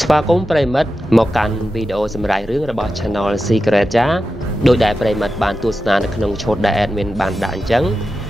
ស្វាគមន៍ប្រិមិត្តមកកាន់វីដេអូសម្រាប់រឿងរបស់ Channel Secret ចាដោយដែលប្រិមិត្តបានទស្សនានៅក្នុងឈុតដែល admin បានដាក់អញ្ចឹង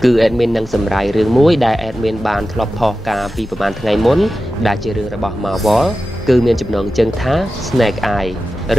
គឺ admin នឹងសម្រាយរឿងមួយដែល admin បានធ្លាប់ផុសកាលពីប្រហែលថ្ងៃមុនដែលជារឿងរបស់ Marvel គឺមានចំណងជើងថា Snake Eye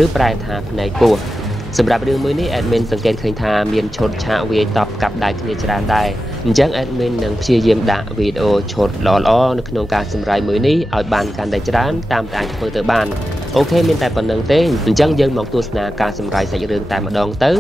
ឬប្រែថាភ្នែកពស់សម្រាប់រឿងមួយនេះ admin សង្កេតឃើញថាមានឈុតឆាកវាយតបកាប់ដៃគ្នាច្រើនដែរ អញ្ចឹង admin នឹងព្យាយាមដាក់វីដេអូឈុតល្អៗនៅក្នុងការសម្រាយមួយនេះឲ្យបានកាន់តែច្រើនតាមតែអាចធ្វើទៅបានអូខេមានតែប៉ុណ្្នឹងទេអញ្ចឹងយើងមកទស្សនាការសម្រាយសាច់រឿងតែម្ដងទៅ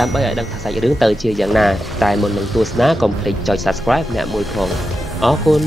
ដើម្បីឲ្យដឹងថាសាច់រឿងទៅជាយ៉ាងណាតែមុននឹងទស្សនាកុំភ្លេចចុច Subscribe អ្នកមួយផងអរគុណ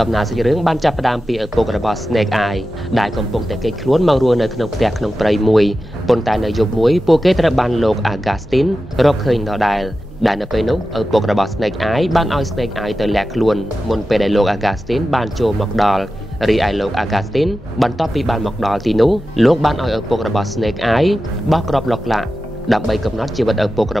ដំណើរសាច់រឿងបានចាប់ផ្ដើមពីឪពុករបស់ Snake Eye ដែលកំពុងតែគេចខ្លួនមករស់នៅក្នុងផ្ទះក្នុងព្រៃមួយប៉ុន្តែនៅយប់មួយពួកគេត្រូវបានលោក Augustin រកឃើញដដែលដែលនៅពេលនោះឪពុករបស់ Snake Eye បានឲ្យ Snake Eye ទៅលាក់ខ្លួនមុនពេលដែលលោក Augustin បានចូលមកដល់រីឯលោក Augustin បន្ទាប់ពីបានមកដល់ទីនោះលោកបានឲ្យឪពុករបស់ Snake Eye បោះគ្រាប់ឡុកឡាក់ ដើម្បីកំណត់ជីវិតឪពុករ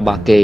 បស់គេ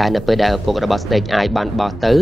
ដែលនៅពេលដែលឪពុករបស់ Snake Eye បានបោះទៅ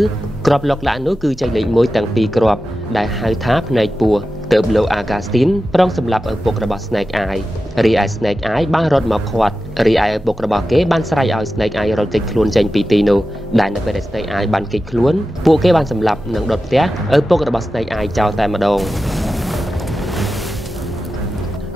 គ្រាប់ឡុកឡាក់នោះគឺចែកលេខ1ទាំងពីរគ្រាប់ដែលហៅថាភ្នែកពស់ទើបលោក Augustin ប្រងសម្លាប់ឪពុករបស់ Snake Eye រីឯ Snake Eye បានរត់មកខាត់រីឯឪពុករបស់គេបានស្រែកឲ្យ Snake Eye រត់គេចខ្លួនចេញពីទីនោះដែលនៅពេលដែល Snake Eye បានគេចខ្លួនពួកគេបានសម្លាប់និងដុតផ្ទះឪពុករបស់ Snake Eye ចោលតែម្ដង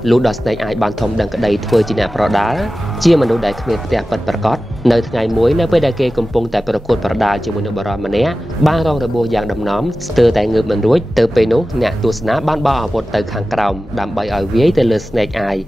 លុះដល់ Snake Eye បានធំដឹងក្តីធ្វើជាអ្នកប្រដាល់ជាមនុស្សដែលគ្មានផ្ទះពិតប្រាកដនៅថ្ងៃមួយនៅពេលដែលគេកំពុងតែប្រកួតប្រដាល់ជាមួយនឹងបរិសម្នាក់បានរងរបួសយ៉ាងដំណំស្ទើរតែងើបមិនរួចទៅពេលនោះអ្នកទស្សនាបានបោះអាវុធទៅខាងក្រោមដើម្បីឲ្យវាយទៅលើ Snake Eye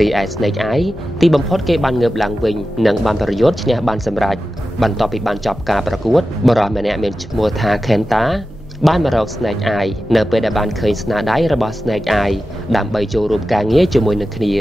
រីឯ Snake Eye ទីបំផុតគេបានងើបឡើងវិញនិងបានប្រយុទ្ធឈ្នះបានសម្រេចបន្ទាប់ពីបានចប់ការប្រកួតបរិសម្នាក់មានឈ្មោះថា Kenta បានមករក Snake Eye នៅពេលដែលបានឃើញស្នាដៃរបស់ Snake Eye ដើម្បីចូលរួមការងារជាមួយនឹងគ្នា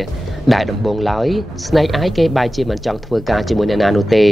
ដែលដំបូងឡើយ Snake Eye គេបែរជាមិនចង់ធ្វើការជាមួយអ្នកណានោះទេ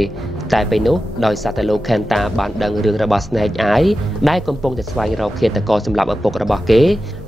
តែពេលនោះដោយសារតែលោក Kenta បានដឹងរឿងរបស់ Snake Eye ដែលកំពុងតែស្វែងរកឃាតករសម្លាប់ឪពុករបស់គេ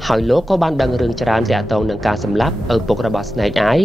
ហើយលោកក៏បានដឹងរឿងច្រើនទាក់ទងនឹងការសម្លាប់ឪពុករបស់ Snake Eye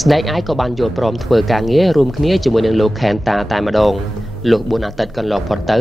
Snake Eye ក៏បានយល់ព្រមធ្វើការងាររួមគ្នាជាមួយនឹងលោក Kenta តែម្ដង លុះ4អាទិត្យកន្លងផុតទៅ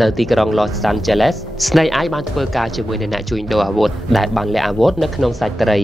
នៅទីក្រុង Los Angeles Snake Eye បានធ្វើការជាមួយនឹងអ្នកជួញដូរអាវុធដែលបានលាក់អាវុធនៅក្នុងសាច់ត្រី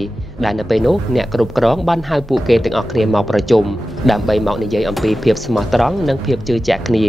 ដែលនៅពេលនោះអ្នកគ្រប់គ្រងបានហៅពួកគេទាំងអស់គ្នាមកប្រជុំដើម្បីមកនិយាយអំពីភាពស្មោះត្រង់និងភាពជឿជាក់គ្នា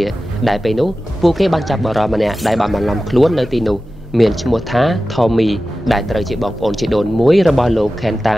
ដែលពេលនោះពួកគេបានចាប់បរិម្នាក់ដែលបានបន្លំខ្លួននៅទីនោះមានឈ្មោះថា Tommy ដែលត្រូវជាបងប្អូនជីដូនមួយរបស់លោក Kenta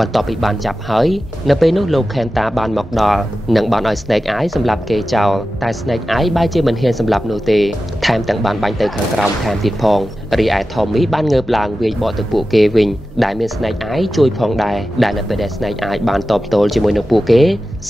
បន្ទាប់ពីបានចាប់ហើយនៅពេលនោះលោក Kenta បានមកដល់និងបានឲ្យ Snake Eye សម្លាប់គេចោលតែ Snake Eye បែរជាមិនហ៊ានសម្លាប់នោះទេថែមទាំងបានបាញ់ទៅខាងក្រោមថែមទៀតផងរីឯ Tommy បានងើបឡើងវាយបកទៅពួកគេវិញដែលមាន Snake Eye ជួយផងដែរដែលនៅពេលដែល Snake Eye បានតបតល់ជាមួយនឹងពួកគេ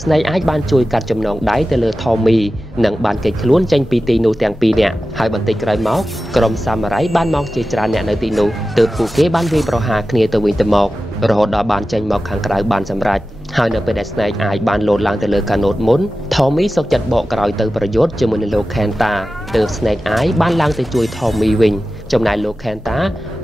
Snake Eye បានជួយកាត់ចំណងដៃទៅលើ Tommy និងបានគេចខ្លួនចេញពីទីនោះទាំងពីរនាក់ហើយបន្តិចក្រោយមកក្រុមសាមរ៉ៃបានមកជាច្រើនអ្នកនៅទីនោះទើបពួកគេបានវាយប្រហារគ្នាទៅវិញទៅមក រហូតដល់បានចេញមកខាងក្រៅបានសម្រេចហើយនៅពេលដែល Snake អាចបានលោតឡើងទៅលើកាណូតមុន Tommy សុកចិត្តបកក្រោយទៅប្រយុទ្ធជាមួយនឹងលោក Kenta ទើប Snake Eye បានឡើងទៅជួយ Tommy វិញចំណែកលោក Kenta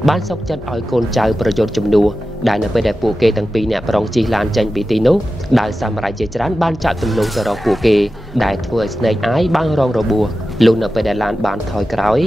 បានសុកចិត្តឲ្យកូនចៅប្រយុទ្ធជំនួសដែលនៅពេលដែលពួកគេទាំងពីរអ្នកប្រងជិះឡានចេញពីទីនោះដែលសាមរ៉ាយជាច្រើនបានចាក់ទម្លុះទៅរកពួកគេដែលធ្វើឲ្យ Snake Eye បានរងរបួសលុះនៅពេលដែលឡានបានថយក្រោយ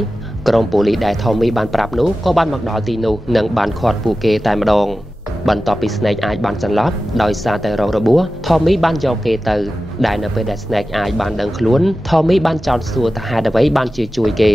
ក្រុមប៉ូលីសដែល Tommy បានប្រាប់នោះក៏បានមកដល់ទីនោះនិងបានឃាត់ពួកគេតែម្ដង បន្ទាប់ពី Snake អាចបានចន្លប់ដោយសារតែរងរបួស Tommy បានយកគេទៅ ដែលនៅពេលដែល Snake អាចបានដឹងខ្លួន Tommy បានចោទសួរថាហេតុអ្វីបានជាជួយគេ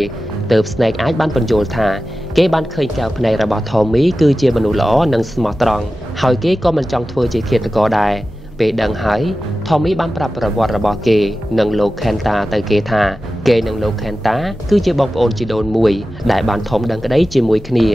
ទើប Snake អាចបានបញ្យល់ថាគេបានឃើញកែវភ្នែករបស់ Tommy គឺជាមនុស្សល្អនិងស្មោះត្រង់ហើយគេក៏មិនចង់ធ្វើជាឃាតករដែរ ពេលដឹងហើយ Tommy បានប្រាប់ប្រវត្តិរបស់គេនិងលោក Kenta ទៅគេថាគេនិងលោក Kenta គឺជាបងប្អូនជីដូនមួយ ដែលបានធំដឹងក្តីជាមួយគ្នា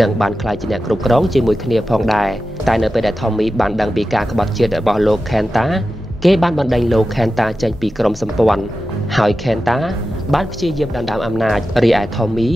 និងបានក្លាយជាអ្នកគ្រប់គ្រងជាមួយគ្នាផងដែរតែនៅពេលដែល Tommy បានដឹងពីការក្បត់ជាតិរបស់លោក Kenta គេបានបណ្ដេញលោក Kenta ចេញពីក្រុមសម្ព័ន្ធហើយ Kenta បានព្យាយាមដណ្ដើមអំណាចរីឯ Tommy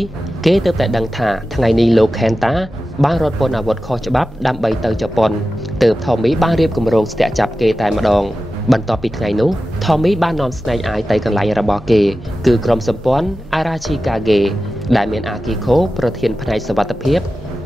គេទើបតែដឹងថាថ្ងៃនេះលោក Kenta បានរត់ពន្ធអាវុធខុសច្បាប់ដើម្បីទៅជប៉ុនទើប Tommy បានរៀបគម្រោងស្ទាក់ចាប់គេតែម្ដងបន្ទាប់ពីថ្ងៃនោះ Tommy បាននាំ Snake Eye ទៅកន្លែងរបស់គេ គឺក្រុមសម្ព័ន្ធ Arachikage ដែលមាន Akiko ប្រធានផ្នែកសវត្ថភាព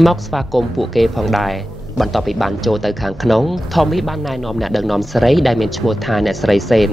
មកស្វាគមន៍ពួកគេផងដែរបន្ទាប់ពីបានចូលទៅខាងក្នុង Tommy បានណែនាំអ្នកដឹកនាំស្រីដែលមានឈ្មោះថាអ្នកស្រីសេន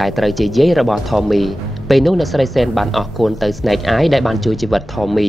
ដែលត្រូវជាយាយរបស់ Tommy ព ពេលនោះអ្នកស្រីសែនបានអរគុណទៅ Snake Eye ដែលបានជួយជីវិត Tommy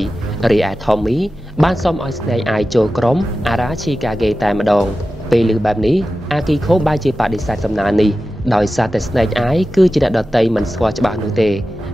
រីឯ Tommy បានសុំឲ្យ Snake Eye ចូលក្រុម Arachikage តែម្ដង ពេលឮបែបនេះអាគីខូបែរជាបដិសេធសំណើនេះដោយសារតែ Snake Eye គឺជាអ្នកដតីមិនស្គាល់ច្បាស់នោះទេ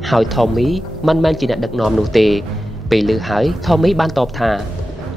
ហើយ Tommy មិនមែនជាអ្នកដឹកនាំនោះទេ ពេលឮហើយ Tommy បានតបថា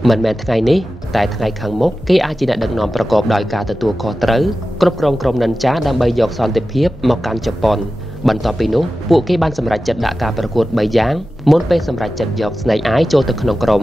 មិនមែនថ្ងៃនេះតែថ្ងៃខាងមុខគេអាចជាអ្នកដឹកនាំប្រកបដោយការទទួលខុសត្រូវគ្រប់គ្រងក្រុមនិនចាដើម្បីយកសន្តិភាពមកកាន់ជប៉ុន បន្ទាប់ពីនោះពួកគេបានសម្រេចចិត្តដាក់ការប្រកួត3យ៉ាងមុនពេលសម្រេចចិត្តយក Snake Eye ចូលទៅក្នុងក្រុម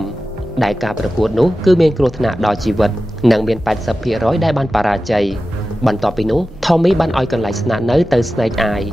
ដែលការប្រកួតនោះគឺមានគ្រោះថ្នាក់ដល់ជីវិតនិងមាន80%ដែលបានបរាជ័យបន្ទាប់ពីនោះ Tommy បានឲ្យកន្លែងស្នាក់នៅទៅ Snake Eye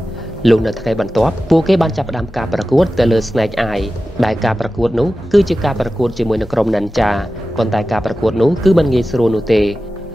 លុះនៅថ្ងៃបន្ទាប់ពួកគេបានចាប់ផ្ដើមការប្រកួតទៅលើ Snake Eye ដែលការប្រកួតនោះគឺជាការប្រកួតជាមួយនឹងក្រុម Ninja ប៉ុន្តែការប្រកួតនោះគឺមិនងាយស្រួលនោះទេ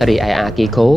រីឯ Akiko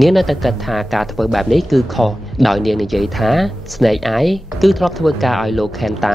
នាងនៅតែគិតថាការធ្វើបែបនេះគឺខុសដោយនាងនិយាយថា Snake Eye គឺធ្លាប់ធ្វើការឲ្យលោក Kenta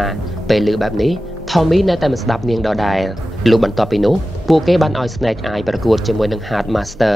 ពេលឮបែបនេះ Tommy នៅតែមិនស្ដាប់នាងដដែលលុះបន្ទាប់ពីនោះពួកគេបានឲ្យ Snake Eye ប្រកួតជាមួយនឹង Hard Master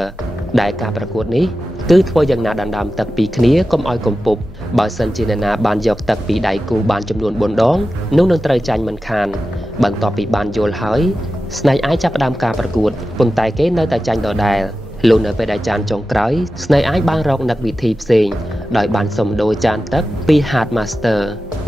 ដែលការប្រកួតនេះគឺធ្វើយ៉ាងណាដណ្ដើមទឹកពីគ្នាកុំឲ្យកំពប់បើសិនជាអ្នកណាបានយកទឹកពីដៃគូបានចំនួន4ដងនោះនឹងត្រូវចាញ់មិនខាន បន្ទាប់ពីបានយល់ហើយស្នេហ៍អាយចាប់ផ្ដើមការប្រកួតប៉ុន្តែគេនៅតែចាញ់ដដែល លោកនៅពេលដែលចានចុងក្រោយស្នេហ៍អាយបានរកនឹកវិធីផ្សេងដោយបានសុំដូរចានទឹកពី Hard Master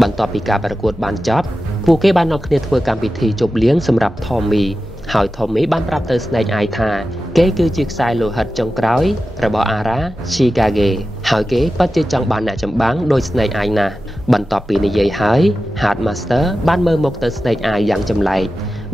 បន្ទាប់ពីការប្រកួតបានចប់ពួកគេបាននាំគ្នាធ្វើកម្មវិធីជប់លៀងសម្រាប់ Tommy ហើយ Tommy បានប្រាប់ទៅ Snake Eye ថា គេគឺជាខ្សែលោហិតចុងក្រោយ របស់ Ara Shikage ហើយគេពិតជាចង់បានអ្នកចម្បាំងដោយ Snake Eye ណាស់បន្ទាប់ពីនិយាយហើយ Hard Master បានមើលមុខទៅ Snake Eye យ៉ាងចម្លែក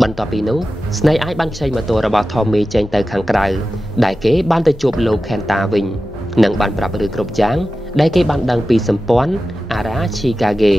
បន្ទាប់ពីនោះ Snake Eye បានខ្ចីម៉ូតូរបស់ Tommy ចេញទៅខាងក្រៅដែលគេបានទៅជួបលោក Kenta វិញនិងបានប្រាប់រឿងគ្រប់យ៉ាងដែលគេបានដឹងពីសម្ព័ន្ធ Ara Shikage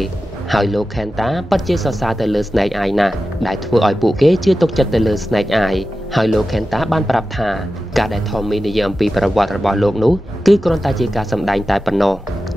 ហើយលោក Kenta ពិតជាសរសើរទៅលើ Snake Eye ណាស់ដែលធ្វើឲ្យពួកគេជឿទុកចិត្តទៅលើ Snake Eye ហើយលោក Kenta បានប្រាប់ថាការដែល Tommy និយាយអំពីប្រវត្តិរបស់លោកនោះគឺគ្រាន់តែជាការសម្ដែងតែប៉ុណ្ណោះ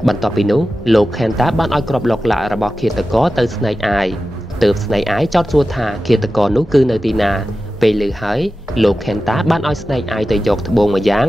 បន្ទាប់ពីនោះលោក Kenta បានឲ្យក្របឡុកឡាក់របស់ឃាតករទៅ Snake Eye ទើប Snake Eye ចោទសួរថាឃាតករនោះគឺនៅទីណា ពេលលើហើយលោក Kenta បានឲ្យ Snake Eye ទៅយកត្បូងមួយយ៉ាង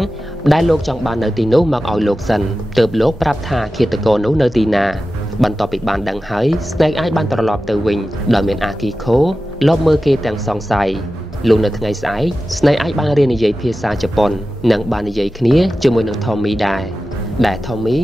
ដែលលោកចង់បាននៅទីនោះមកឲ្យលោកសិនទើបលោកប្រាប់ថាឃាតករនោះនៅទីណាបន្ទាប់ពីបានដឹងហើយ Snake Eye បានត្រឡប់ទៅវិញដោយមាន Akiko លបមើលគេទាំងសង្ស័យលុះនៅថ្ងៃស្អែក Snake Eye បានរៀននិយាយភាសាជប៉ុន និងបាននិយាយគ្នាជាមួយនឹង Tommy ដែរដែល Tommy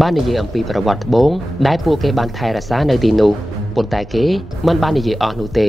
បាននិយាយអំពីប្រវត្តិត្បូងដែលពួកគេបានថែរក្សានៅទីនោះ ប៉ុន្តែគេមិនបាននិយាយអស់នោះទេ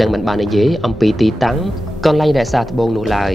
និងមិនបាននិយាយអំពីទីតាំងកន្លែងរក្សាត្បូងនោះឡើយ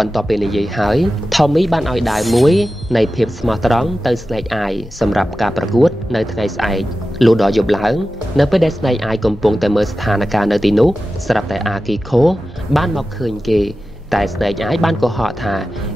បន្ទាប់ពេលនិយាយហើយ Tommy បានឲ្យដាវមួយនៃភាពស្មោះត្រង់ទៅ Snake Eye សម្រាប់ការប្រកួតនៅថ្ងៃស្អែកលុះដល់យប់ឡើងនៅពេលដែល Snake Eye កំពុងតែមើលស្ថានភាពនៅទីនោះស្រាប់តែ Akiko បានមកឃើញគេតែ Snake Eye បានកុហកថា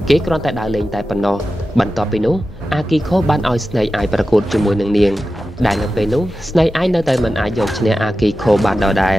គេគ្រាន់តែដើរលេងតែប៉ុណ្ណោះបន្ទាប់ពីនោះ Akiko បានឲ្យ Snake Eye ប្រកួតជាមួយនឹងនាង ដែលនៅពេលនោះ Snake Eye នៅតែមិនអាចយកឈ្នះ Akiko បានដដែល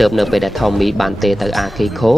ទើបនៅពេលដែល Tommy បានទេទៅ Akiko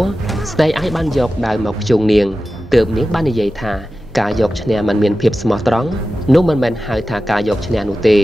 Snake Eye បានយកដាវមកខ្ជុងនាងទើបនាងបាននិយាយថាការយកឈ្នះมันមានភាពស្មោះត្រង់នោះមិនមែនហៅថាការយកឈ្នះនោះទេ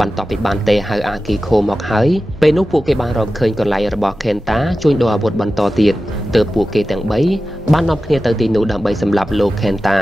បន្ទាប់ពីបានទេហៅអាគីខូមកហើយពេលនោះពួកគេបានរកឃើញកន្លែងរបស់ Kenta ជួញដូរអាវុធបន្តទៀតទើបពួកគេទាំង3បាននាំគ្នាទៅទីនោះដើម្បីសម្លាប់លោក Kenta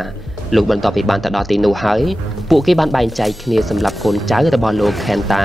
លោកបន្ទាប់ពីបានទៅដល់ទីនោះហើយពួកគេបានបែងចែកគ្នាសម្រាប់កូនចៅរបស់លោក Kenta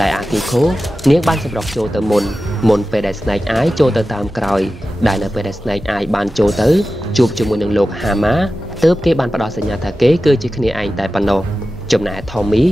ដែលអាគីខូនាងបានសម្រុកចូលទៅមុនមុនពេលដែល Snake Eye ចូលទៅតាមក្រោយដែលនៅពេលដែល Snake Eye បានចូលទៅជួបជាមួយនឹងលោក Hama ទើបគេបានផ្ដល់សញ្ញាថាគេគឺជាគ្នាឯងតែប៉ុណ្ណោះចំណែក Tommy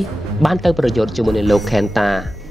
បានទៅប្រយុទ្ធជាមួយនឹងលោក Kenta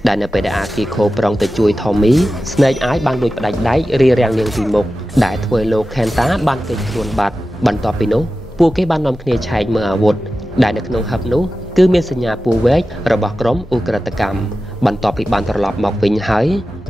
ដែលនៅពេលដែលអាគីខូប្រងទៅជួយ Tommy Snake Eye បានលួចផ្ដាច់ដៃរារាំងនាងពីមុខដែលធ្វើលោក Kenta បានគេចខ្លួនបាត់បន្ទាប់ពីនោះ ពួកគេបាននាំគ្នាឆែកមើលអាវុធដែលនៅក្នុងហឹបនោះគឺមានសញ្ញាពូវែករបស់ក្រុមឧក្រិដ្ឋកម្មបន្ទាប់ពីបានត្រឡប់មកវិញហើយ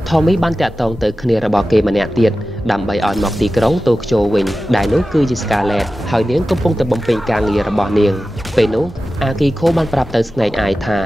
Tommy បានតាក់ទងទៅគ្នារបស់គេម្នាក់ទៀតដើម្បីឲ្យមកទីក្រុងតូក្យូវិញដែលនោះគឺជា Scarlett ហើយនាងកំពុងតែបំពេញការងាររបស់នាង ពេលនោះអាគីខូបានប្រាប់ទៅ Snake Eye ថា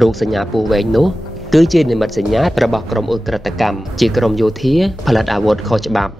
រូបសញ្ញាពូវែងនោះគឺជានិមិត្តសញ្ញារបស់ក្រុមឧក្រិដ្ឋកម្មជាក្រុមយោធាផលិតអាវុធខុសច្បាប់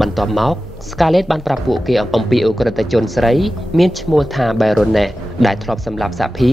បន្ទាប់មក Scarlett បានប្រាប់ពួកគេអំពីអ ுக ្រិតជនស្រី មានឈ្មោះថា Baroness ដែលធ្លាប់សម្លាប់សាភា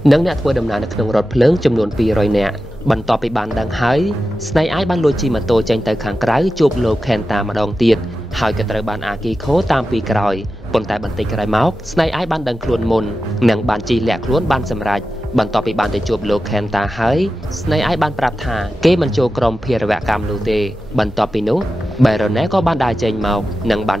និងអ្នកធ្វើដំណើរនៅក្នុងរថភ្លើងចំនួន200នាក់បន្ទាប់ពីបានដឹងហើយ Snake Eye បានលួចជិះម៉ូតូចេញទៅខាងក្រៅជួបលោក Kenta ម្ដងទៀតហើយក៏ត្រូវបាន Akiko តាមពីក្រោយប៉ុន្តែបន្តិចក្រោយមក Snake Eye បានដឹងខ្លួនមុននិងបានជិះលាក់ខ្លួនបានសម្រេច បន្ទាប់ពីបានទៅជួបលោកខេនតាហើយស្នេហ៍អាយបានប្រាប់ថាគេមិនចូលក្រុមភារវកម្មនោះទេ បន្ទាប់ពីនោះបេរ៉ូណេក៏បានដើរចេញមកនិងបាន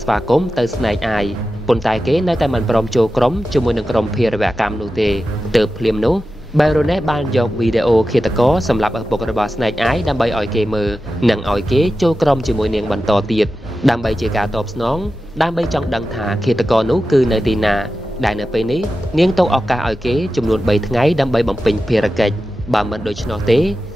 ស្វាគមន៍ទៅស្នេហ៍អាយប៉ុន្តែគេនៅតែមិនព្រមចូលក្រុមជាមួយនឹងក្រុមភារវកម្មនោះទេទើបភ្លាមនោះ Baroness បានយកវីដេអូឃាតករសម្រាប់ឪពុករបស់ Snake Eye ដើម្បីឲ្យគេមើលនិងឲ្យគេចូលក្រុមជាមួយនាងបន្តទៀតដើម្បីជាការតបស្នងដើម្បីចង់ដឹងថាឃាតករនោះគឺនៅទីណា ដែលនៅពេលនេះនាងទុកឱកាសឲ្យគេចំនួន3ថ្ងៃដើម្បីបំពេញភារកិច្ចបើមិនដូច្នោះទេ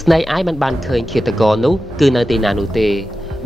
Snake Eye មិនបានឃើញឃាតករនោះគឺនៅទីណានោះទេ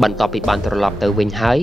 បន្ទាប់ពីបានត្រឡប់ទៅវិញហើយ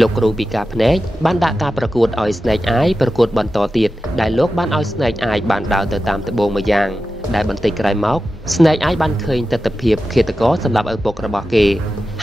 លោកគ្រូពីការភ្នែកបានដាក់ការប្រកួតឲ្យ Snake Eye ប្រកួតបន្តទៀតដែលលោកបានឲ្យ Snake Eye បានដើរទៅតាមត្បូងមួយយ៉ាងដែលបន្តិចក្រោយមក Snake Eye បានឃើញទស្សនវិជ្ជាឃាតករសម្រាប់ឪពុករបស់គេ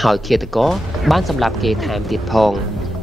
ហើយឃាតករបានសម្រាប់គេថែមទៀតផង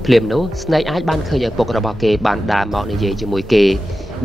ភ្លាមនោះ Snake Eye បានឃើញឪពុករបស់គេបានដើរមកនិយាយជាមួយគេ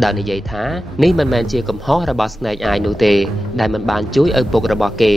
ដែលនិយាយថានេះមិនមែនជាកំហុសរបស់ Snake Eye នោះទេ ដែលមិនបានជួយឪពុករបស់គេ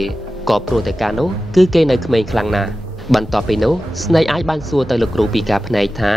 ក៏ព្រោះតែការនោះគឺគេនៅក្មេងខ្លាំងណាស់បន្ទាប់ពីនោះស្នេហ៍អាចបានសួរទៅលោកគ្រូពីការភ្នែកថា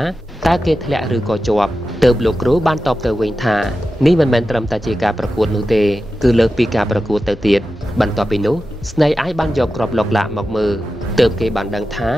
តើគេធ្លាក់ឬក៏ជាប់ ទើបលោកគ្រូបានតបទៅវិញថានេះមិនមែនត្រឹមតែជាការប្រកួតនោះទេគឺលើកពីការប្រកួតទៅទៀតបន្ទាប់ពីនោះស្នេហ៍អាចបានយកក្របលុកឡាក់មកមើលទើបគេបានដឹងថា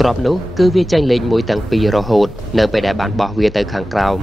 ក្របនោះគឺវាចេញលេខ1ទាំងពីររហូត នៅពេលដែលបានបោះវាទៅខាងក្រោម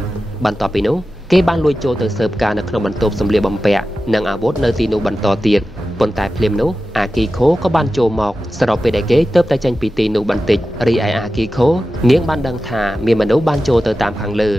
បន្ទាប់ពីនោះ គេបានលួចចូលទៅស៊ើបការនៅក្នុងបន្ទប់សម្លៀកបំពាក់និងអាវុធនៅទីនោះបន្តទៀតប៉ុន្តែភ្លាមនោះអាគីខូក៏បានចូលមកស្របពេលដែលគេទៅតែចេញពីទីនោះបន្តិចរីឯអាគីខូនាងបានដឹងថាមានមនុស្សបានចូលទៅតាមខាងលើ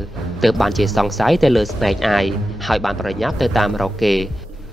ទើបបានជាសង្ស័យទៅលើ Snake Eye ហើយបានប្រញាប់ទៅតាមរកគេ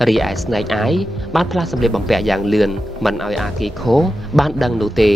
រីឯ Snake Eye បានផ្លាស់សម្លៀកបំពាក់យ៉ាងលឿនមិនឲ្យអាគីខូបានដឹងនោះទេ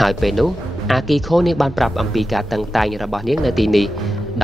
ហើយពេលនោះអាគីខូនាងបានប្រាប់អំពីការតឹងតែងរបស់នាងនៅទីនេះ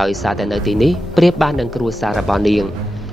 ដោយសារតែនៅទីនេះប្រៀបបាននឹងគ្រួសាររបស់នាង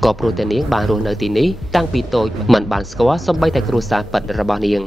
ក៏ព្រោះតែនាងបានរស់នៅទីនេះតាំងពីតូចមិនបានស្គាល់សូម្បីតែគ្រួសារពិតរបស់នាង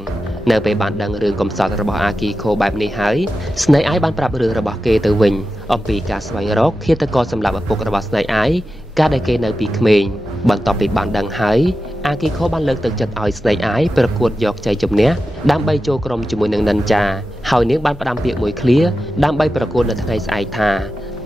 នៅពេលបានដឹងរឿងកំសត់របស់អាគីខូបែបនេះហើយស្នេហ៍អាយបានប្រាប់រឿងរបស់គេទៅវិញអំពីការស្វែងរកឃាតករសម្រាប់ឪពុករបស់ស្នេហ៍អាយកាលដែលគេនៅពីក្មេងបន្ទាប់ពីបានដឹងហើយអាគីខូបានលើកទឹកចិត្តឲ្យស្នេហ៍អាយប្រកួតយកជ័យជំនះដើម្បីចូលក្រុមជាមួយនឹងនិនចាហើយនាងបានផ្ដាំពាក្យមួយឃ្លាដើម្បីប្រកួតនៅថ្ងៃស្អែកថា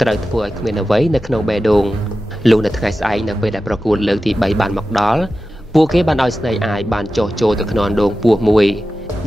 ត្រូវធ្វើឲ្យគ្មានអ្វីនៅក្នុងបេះដូងលុះនៅថ្ងៃស្អែកនៅពេលដែលប្រកួតលើកទី3បានមកដល់ពួកគេបានឲ្យស្នេហ៍អាយបានចុះចូលទៅក្នុងអណ្ដូងពោះមួយ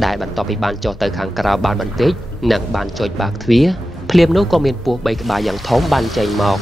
ដែលបន្ទាប់ពីបានចុះទៅខាងក្រៅបានបន្តិចនិងបានចុចបាក់ទ្វារភ្លាមនោះក៏មានពស់3ក្បាលយ៉ាងធំបានចេញមក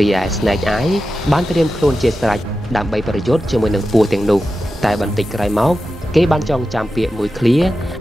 រីឯ Snake Eye បានត្រៀមខ្លួនជាស្រេចដើម្បីប្រយុទ្ធជាមួយនឹងពស់ទាំងនោះតែបន្តិចក្រោយមកគេបានចងចាំពាក្យមួយឃ្លា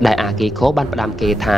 ដែលអាគីខូបានផ្ដាំគេថា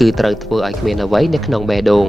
គឺត្រូវធ្វើឲ្យគ្មានអ្វីនៅក្នុងបេះដូង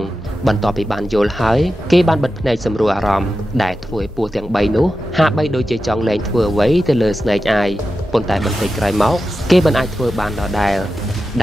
បន្ទាប់ពីបានយល់ហើយគេបានបិទភ្នែកសម្រួលអារម្មណ៍ដែលធ្វើឲ្យពស់ទាំង3នោះហាក់បីដូចជាចង់លែងធ្វើអ្វីទៅលើ Snake Eye ប៉ុន្តែបន្តិចក្រោយមកគេមិនអាចធ្វើបានដដែល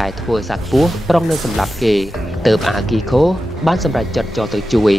ដែលធ្វើសត្វពស់ប្រុងនឹងសម្លាប់គេទើបអាគីខូបានសម្រេចចិត្តចុះទៅជួយ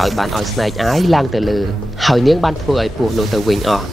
ដោយបានឲ្យ Snake Eye ឡើងទៅលើ ហើយនាងបានធ្វើឲ្យពស់នោះទៅវិញអស់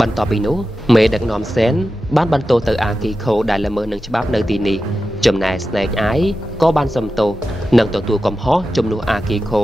បន្ទាប់ពីនោះមេដឹកនាំសែន បានបន្ទោសទៅអាគីខូដែលល្មើសនឹងច្បាប់នៅទីនេះចំណែក Snake Eye ក៏បានសំទោសនិងទទួលកំហុសជំនួសអាគីខូ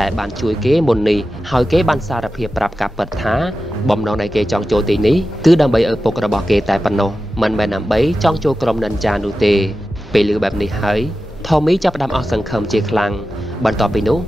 ដែលបានជួយគេមុននេះហើយគេបានសារភាពប្រាប់កាពិតថាបំណងនៃគេចង់ចូលទីនេះគឺដើម្បីឪពុករបស់គេតែប៉ុណ្ណោះមិនមែនដើម្បីចង់ចូលក្រុមនិនចានោះទេ ពេលឮបែបនេះហើយ Tommy ចាប់ផ្ដើមអស់សង្ឃឹមជាខ្លាំងបន្ទាប់ពីនោះ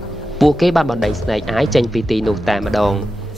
ពួកគេបានបណ្ដេញ Snake Eye ចេញពីទីនោះតែម្ដង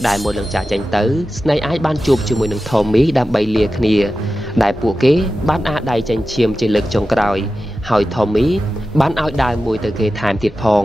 ដែលមុននឹងចាក់ចេញទៅស្នេហ៍អាចបានជួបជាមួយនឹង Tommy ដើម្បីលាគ្នា ដែលពួកគេបានអាដៃចេញឈាមជាលើកចុងក្រោយ ហើយ Tommy បានឲ្យដាវមួយទៅគេថែមទៀតផង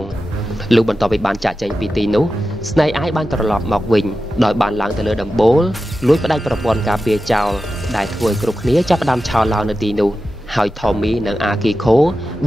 លុះបន្ទាប់ពីបានចាក់ចេញពីទីនោះស្នេហ៍អាចបានត្រឡប់មកវិញដោយបានឡើងទៅលើដំបូលលួចផ្ដាច់ប្រព័ន្ធការពារចោលដែលធ្វើឲ្យគ្រប់គ្នាចាប់ផ្ដើមឆោឡោនៅទីនោះហើយ Tommy និង Akiko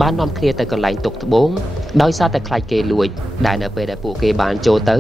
បាននាំគ្នាទៅកន្លែងទុកត្បូងដោយសារតែខ្លាចគេលួចដែលនៅពេលដែលពួកគេបានចូលទៅ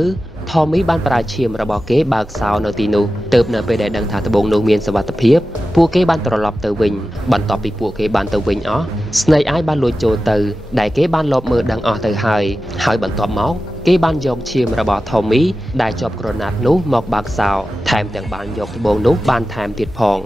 Tommy បានប្រើឈាមរបស់គេបើកសោនៅទីនោះទើបនៅពេលដែលដឹងថាត្បូងនោះមានសុវត្ថិភាពពួកគេបានត្រឡប់ទៅវិញបន្ទាប់ពីពួកគេបានទៅវិញអស់ Snake Eye បានលួចចូលទៅ ដែលគេបានលបមើលដឹងអស់ទៅហើយហើយបន្ទាប់មកគេបានយកឈាមរបស់ Tommy ដែលជាប់ក្រណាត់នោះមកបើកសោថែមទាំងបានយកត្បូងនោះបានថែមទៀតផង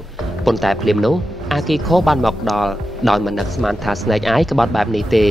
ប៉ុន្តែភ្លាមនោះអាគីខូបានមកដល់ដោយមិននឹកស្មានថា Snake Eye ក្បត់បែបនេះទេ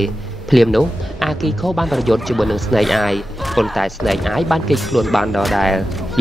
ភ្លាមនោះអាគីខូបានប្រយុទ្ធជាមួយនឹង Snake Eye ប៉ុន្តែ Snake Eye បានគេចខ្លួនបានដដែល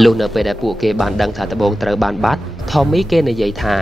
លុះនៅពេលដែលពួកគេបានដឹងថាត្បូងត្រូវបានបាត់ Tommy គេនិយាយថា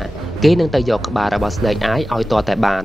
គេនឹងទៅយកក្បាលរបស់ Snake Eye ឲ្យតតែបាន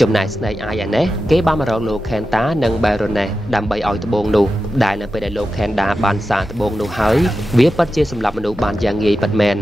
ចំណែក Snake Eye ឯនេះគេបានមករកលោក Kenta និង Baroness ដើម្បីឲ្យត្បូងនោះដែលនៅពេលដែលលោក Kenta បានសាត្បូងនោះហើយវាពិតជាសម្លាប់មនុស្សបានយ៉ាងងាយពិតមែន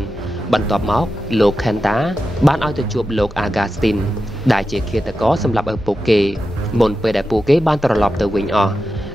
បន្ទាប់មកលោក Kenta បានឲ្យទៅជួបលោក Augustine ដែលជាឃាតករសម្រាប់ឪពុកគេ មុនពេលដែលពួកគេបានត្រឡប់ទៅវិញអស់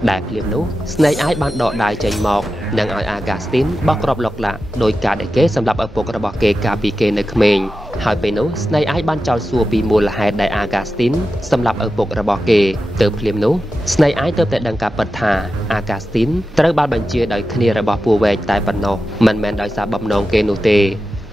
ដែលភ្លាមនោះ Snake Eye បានដកដៃចេញមកនិងឲ្យ Augustine បោះគ្រាប់លុកឡាក់ដោយការដែលគេសម្រាប់ឪពុករបស់គេកាលពីគេនៅក្មេងហើយពេលនោះ Snake Eye បានចោទសួរពីមូលហេតុដែល Augustine សម្រាប់ឪពុករបស់គេទៅភ្លាមនោះ Snake Eye ទើបតែដឹងការពិតថា Augustine ត្រូវបានបញ្ជាដោយគ្នារបស់ពួកវែកតែប៉ុណ្ណោះមិនមែនដោយសារបំណងគេនោះទេ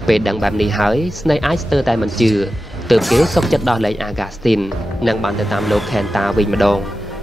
ពេលដឹងបែបនេះហើយ Snake Eye ស្ទើរតែមិនជឿ ទើបគេសុកចិត្តដោះលែង Augustine និងបានទៅតាមលោក Kenta វិញម្ដង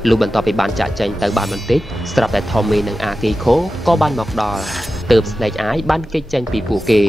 លុះបន្ទាប់ពីបានចាក់ចែងទៅបានបន្តិចស្រាប់តែ Tommy និង Akiko ក៏បានមកដល់ទើប Snake Eye បានគេចចេញពីពួកគេ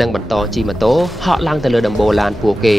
និងបន្តជិះម៉ូតូហក់ឡើងទៅលើដំបូលឡានពួកគេ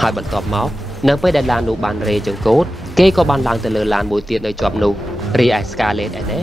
ហើយបន្ទាប់មកនៅពេលដែលឡាននោះបានរេចង្កូតគេក៏បានឡើងទៅលើឡានមួយទៀតនៅជាប់នោះរីឯ Scarlett ឯនេះ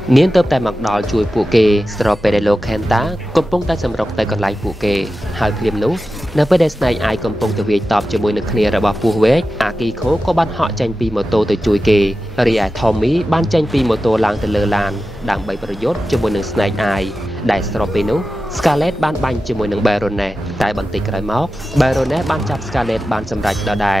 នាងទៅតែមកដល់ជួយពួកគេស្របពេលដែលលោក Kenta កំពុងតែសម្រុកទៅកន្លែងពួកគេហើយភ្លាមនោះ នៅពេលដែល Snake Eye កំពុងទៅវាយតបជាមួយនឹងគ្នារបស់ពស់វែក Akiko ក៏បានហក់ចេញពីម៉ូតូទៅជួយគេរីឯ Tommy បានចេញពីម៉ូតូឡើងទៅលើឡានដើម្បីប្រយុទ្ធជាមួយនឹង Snake Eye ដែលស្របពេលនោះ Scarlett បានបាញ់ជាមួយនឹង Baroness តែបន្តិចក្រោយមក Baroness បានចាប់ Scarlett បានសម្រេចដដែល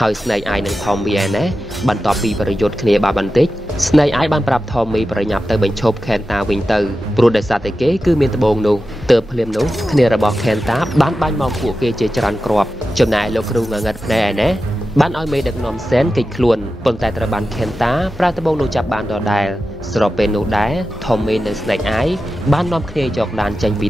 ហើយ Snake Eye និង Tommy ឯណេះបន្ទាប់ពីប្រយុទ្ធគ្នាបានបន្តិច Snake Eye បានប្រាប់ Tommy ប្រញាប់ទៅបញ្ឈប់ Kenta វិញទៅព្រោះដោយសារតែគេគឺមានត្បូងនោះទើបភ្លាមនោះគ្នារបស់ Kenta បានបាញ់មកពួកគេជាច្រើនគ្រាប់ចំណែកលោកគ្រូងងឹតភ្នែកឯណេះ បានឲ្យមេដឹកនាំសែនគេចខ្លួនប៉ុន្តែត្រូវបាន Kenta ប្រើត្បូងនោះចាប់បានដដែលស្របពេលនោះដែរ Tommy និង Snake Eye បាននាំគ្នាយកឡានចេញពី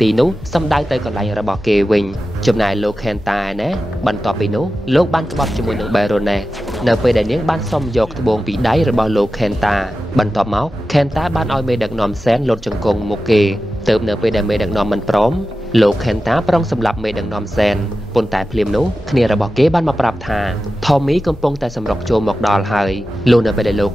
ទីនោះសម្ដៅទៅកន្លែងរបស់គេវិញចំណែកលោក Kenta ឯណាបន្ទាប់ពីនោះលោកបានក្បត់ជាមួយនឹង Baroness នៅពេលដែលនាងបានសុំយកត្បូងពីដៃរបស់លោក Kenta បន្ទាប់មក Kenta បានឲ្យមេដឹកនាំសែនលុតជង្គង់មុខគេទើបនៅពេលដែលមេដឹកនាំមិនព្រម លោក Kenta ប្រុងសម្លាប់មេដឹកនាំសែនប៉ុន្តែភ្លាមនោះគ្នារបស់គេបានមកប្រាប់ថា Tommy កំពុងតែសម្រុកចូលមកដល់ហើយលោកនៅពេលដែលលោក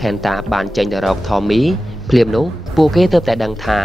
Kenta បានចេញទៅរក Tommy ភ្លាមនោះពួកគេទើបតែដឹងថា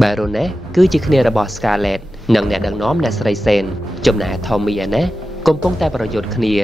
Baroness គឺជាគ្នារបស់ Scarlett និងអ្នកដឹកនាំអ្នកស្រីសេនចំណែក Tommy ឯនេះ កំពុងតែប្រយុទ្ធគ្នា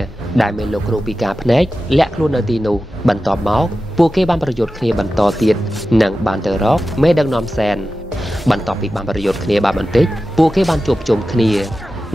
ដែលមានលោកគ្រូពីការភ្នែកលាក់ខ្លួននៅទីនោះបន្ទាប់មកពួកគេបានប្រយុទ្ធគ្នាបន្តទៀតនិងបានទៅរកមេដឹកនាំសែនបន្ទាប់ពីបានប្រយុទ្ធគ្នាបានបន្តិចពួកគេបានជួបជុំគ្នា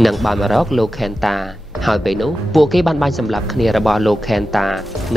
និងបានមករកលោក Kenta ហើយពេលនោះពួកគេបានបាញ់សម្លាប់គ្នារបស់លោក Kenta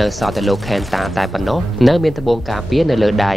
នៅសល់តែលោក Kenta តែប៉ុណ្ណោះនៅមានត្បូងការពារនៅលើដៃ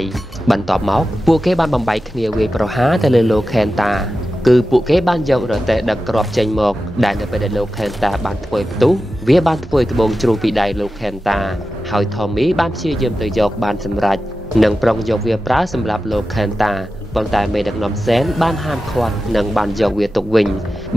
បន្ទាប់មកពួកគេបានបំបីគ្នាវាយប្រហារទៅលើលោក Kenta គឺពួកគេបានយករទេះដឹកគ្រាប់ចេញមកដែលនៅពេលដែលលោក Kenta បានធ្វើផ្ទុះវាបានធ្វើត្បូងជ្រុះពីដៃលោក Kenta ហើយ Tommy បានព្យាយាមទៅយកបានសម្រេចនិងប្រុងយកវាប្រើសម្រាប់លោក Kenta ប៉ុន្តែមេដឹកនាំសែនបានហាមឃាត់និងបានយកវាទុកវិញ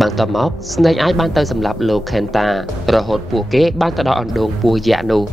បន្ទាប់មក Snake Eye បានទៅសម្លាប់លោក Kenta រហូតពួកគេបានទៅដល់អណ្ដូងពស់យក្សនោះ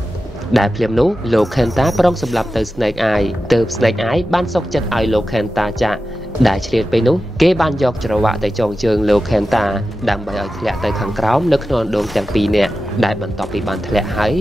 ដែលភ្លាមនោះលោក Kenta ប្រុងសម្លាប់ទៅ Snake Eye ទើប Snake Eye បានសុកចិត្តឲ្យលោក Kenta ចាក់ ដែលឆ្លៀតពេលនោះគេបានយកច្រវាក់ទៅចងជើងលោក Kenta ដើម្បីឲ្យធ្លាក់ទៅខាងក្រោមនៅក្នុងអណ្ដូងទាំងពីរនាក់ដែលបន្ទាប់ពីបានធ្លាក់ហើយ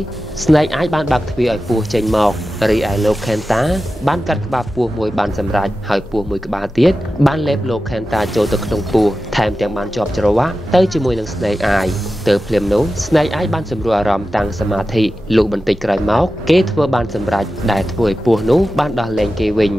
Snake អាចបានបើកទ្វារឲ្យពស់ចេញមករីឯលោក Kenta បានកាត់ក្បាលពស់មួយបានសម្រេចហើយពស់មួយក្បាលទៀតបានលេបលោក Kenta ចូលទៅក្នុងពស់ថែមទាំងបានជាប់ច្រវាក់ទៅជាមួយនឹង Snake Eye ទៅភ្លាមនោះ Snake Eye បានសម្រួលអារម្មណ៍តាំងសមាធិលុះបន្តិចក្រោយមក គេធ្វើបានសម្រេចដែលធ្វើឲ្យពស់នោះបានដោះលែងគេវិញ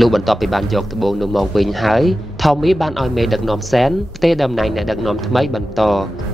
លុះបន្ទាប់ពីបានយកត្បូងនោះមកវិញហើយ Tommy បានឲ្យមេដឹកនាំសែនផ្ទេរតំណែងអ្នកដឹកនាំថ្មីបន្ត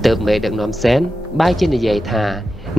ទើបមេដឹកនាំសែនបែរជានិយាយថា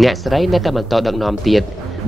អ្នកស្រីនៅតែបន្តដឹកនាំទៀត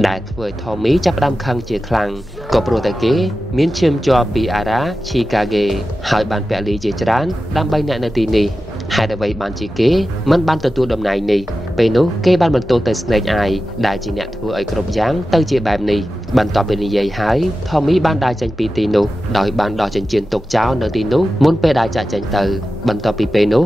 ដែលធ្វើឲ្យ Tommy ចាប់ផ្ដើមខឹងជាខ្លាំងក៏ព្រោះតែគេ មានឈាមជាប់ពី Ara Chicago ហើយបានពលីជាច្រើនដើម្បីអ្នកនៅទីនេះ ហេតុអ្វីបានជាគេមិនបានទទួលតំណែងនេះពេលនោះគេបានបន្ទោសទៅ Snake Eye ដែលជាអ្នកធ្វើឲ្យគ្រប់យ៉ាងទៅជាបែបនេះបន្ទាប់ពីនិយាយហើយ Tommy បានដើរចេញពីទីនោះដោយបានដោះចិញ្ចៀនទុកចោលនៅទីនោះមុនពេលដើរចាក់ចេញទៅ បន្ទាប់ពីពេលនោះ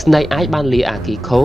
Snake Eye បានលា Akiko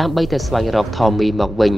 ដើម្បីទៅស្វែងរក Tommy មកវិញ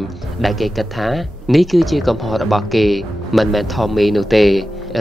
ដែលគេគិតថានេះគឺជាកំហុសរបស់គេ មិនមែន Tommy នោះទេ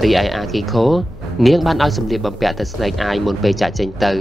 រីឯ Akiko នាងបានឲ្យសម្លៀកបំពាក់ទៅ Snake Eye មុនពេលចាក់ចេញទៅ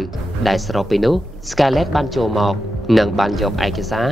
ដែលស្របពេលនោះ Scarlett បានចូលមកនិងបានយកឯកសារ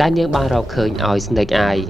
ដែលនាងបានរកឃើញឲ្យ Snake Eye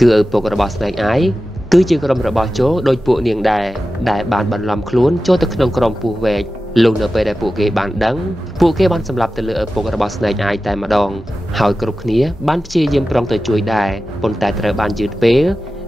គឺឪពុករបស់ Snake Eye គឺជាក្រុមរបស់ជោដូចពួកនាងដែរដែលបានបន្លំខ្លួនចូលទៅក្នុងក្រុមពស់វែកលុះនៅពេលដែលពួកគេបានដឹងពួកគេបានសម្លាប់ទៅលើឪពុករបស់ Snake Eye តែម្ដង ហើយគ្រប់គ្នាបានព្យាយាមប្រងទៅជួយដែរប៉ុន្តែត្រូវបានយឺតពេល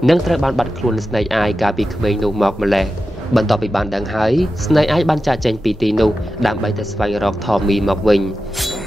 និងត្រូវបានបាត់ខ្លួន Snake Eye កាលពីក្មេងនោះមកម្លេះ បន្ទាប់ពីបានដឹងហើយ Snake Eye បានចាកចេញពីទីនោះដើម្បីទៅស្វែងរក Tommy មកវិញ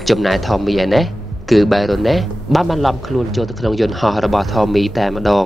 ចំណែក Tommy ឯនេះគឺ Baroness បានបានឡំខ្លួនចូលទៅក្នុងយន្តហោះរបស់ Tommy តែម្ដង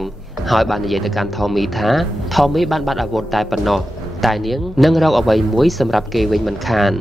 ហើយបាននិយាយទៅកាន់ Tommy ថា Tommy បានបាត់អាវុធតែប៉ុណ្ណោះតែនាងនឹងរកអ្វីមួយសម្រាប់គេវិញមិនខាន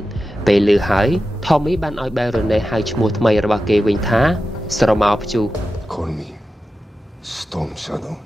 ពេលលឺហើយ Tommy បានឲ្យ Baroness ហៅឈ្មោះថ្មីរបស់គេវិញថាស្រមោលព្យុះ Call me Storm Shadow.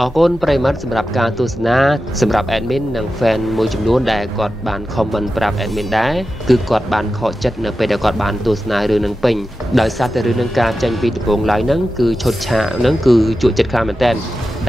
អរគុណប្រិមត្តសម្រាប់ការទស្សនាសម្រាប់ admin និង fan មួយចំនួនដែលគាត់បាន comment ប្រាប់ admin ដែរគឺគាត់បានខកចិត្តនៅពេលដែលគាត់បានទស្សនារឿងនឹងពេញដោយសារតែរឿងនឹងការចាញ់ពីដំបូងឡើយហ្នឹងគឺឈុតឆាកហ្នឹងគឺជក់ចិត្តខ្លាំងមែនតើ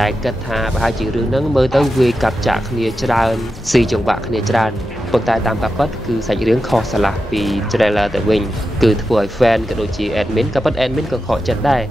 ដែលគិតថាប្រហែលជារឿងហ្នឹងមើលទៅវាកាប់ចាក់គ្នាច្រើនស៊ីចង្វាក់គ្នាច្រើនប៉ុន្តែតាមការពិតគឺសាច់រឿងខុសឆ្លាស់ពី trailer ទៅវិញគឺធ្វើឲ្យ fan ក៏ដូចជា admin ក៏ពិត admin ក៏ខកចិត្តដែរ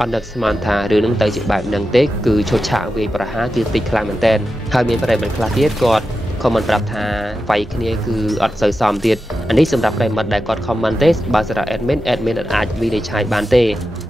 អត់នឹកស្មានថារឿងនឹងទៅជាបែបហ្នឹងទេគឺឈុតឆាកវាយប្រហារគឺតិចខ្លាំងមែនតើហើយមានប្រិយមិត្តខ្លះទៀតគាត់ comment ប្រាប់ថាវាយគ្នាគឺអត់សូវសមទៀតអានេះសម្រាប់ប្រិយមិត្តដែលគាត់ comment ទេបើសម្រាប់ admin admin អាចវិនិច្ឆ័យបានទេ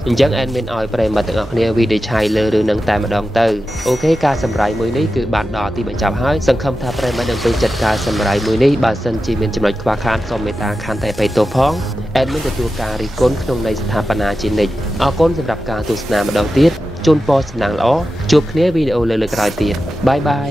អញ្ចឹង admin ឲ្យប្រិយមិត្តទាំងអស់គ្នាវិនិច្ឆ័យលើរឿងនឹងតែម្ដងទៅអូខេការសម្រាយមួយនេះគឺបានដល់ទីបញ្ចប់ហើយសង្ឃឹមថាប្រិយមិត្តនឹងពេញចិត្តការសម្រាយមួយនេះបើសិនជាមានចំណុចខ្វះខាតសូមមេត្តាខន្តីអភ័យទោសផង admin ទទួលការរិះគន់ក្នុងន័យស្ថាបនាជានិច្ចអរគុណសម្រាប់ការទស្សនាម្ដងទៀតជូនពរសំណាងល្អជួបគ្នាវីដេអូលើលើក្រោយទៀតបាយបាយ